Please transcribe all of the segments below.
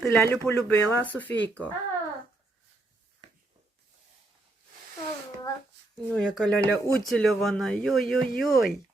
Ти лялю полюбила, Софійко? Ну, яка ляля уцільована. Йой-йой-йой.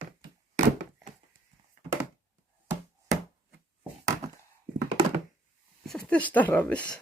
Ти ж то робиш?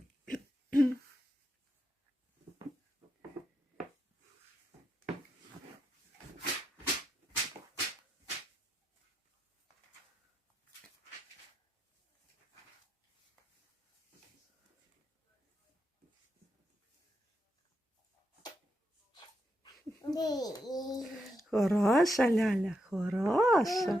Хороша ляля, хороша.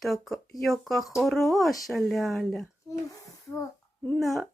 Так, яка хороша ляля. На.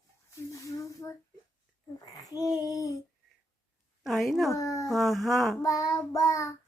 Айно. Ага. Баба,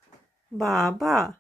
Баба.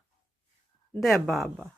Де баба?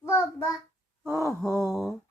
баба, Ого.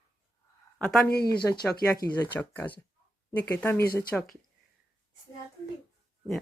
А там є їжачок. Як їжачок каже? Ники, там їжачок. Ні.